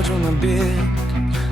відходжу на бік,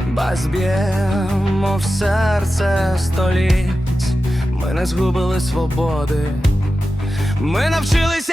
бас б'ємо в серце століть, ми не згубили свободи, ми навчились.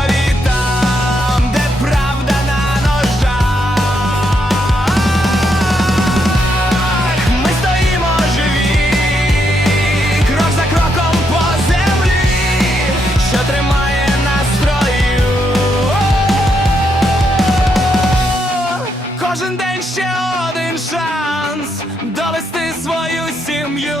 День ще один шанс довести свою сім'ю.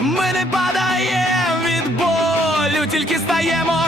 Ми не падаємо від болю, тільки стаємо.